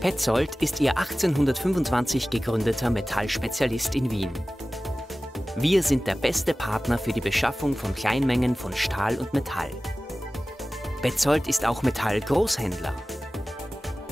Petzold ist Ihr 1825 gegründeter Metallspezialist in Wien. Wir sind der beste Partner für die Beschaffung von Kleinmengen von Stahl und Metall. Petzold ist auch Metallgroßhändler.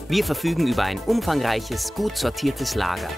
Wir verfügen über ein umfangreiches, gut sortiertes Lager.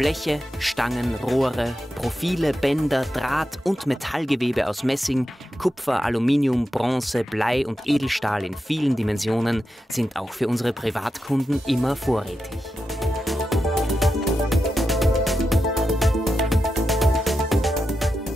Bleche, Stangen, Rohre, Profile, Bänder, Draht und Metallgewebe aus Messing, Kupfer, Aluminium, Bronze, Blei und Edelstahl in vielen Dimensionen sind auch für unsere Privatkunden immer vorrätig.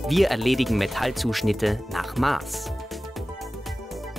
Wir erledigen Metallzuschnitte nach Maß.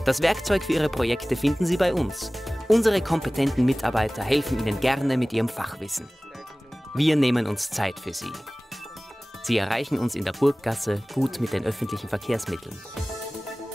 Das Werkzeug für Ihre Projekte finden Sie bei uns. Unsere kompetenten Mitarbeiter helfen Ihnen gerne mit ihrem Fachwissen. Wir nehmen uns Zeit für Sie. Sie erreichen uns in der Burggasse gut mit den öffentlichen Verkehrsmitteln.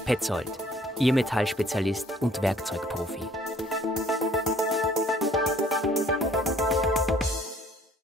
Petzold, Ihr Metallspezialist und Werkzeugprofi.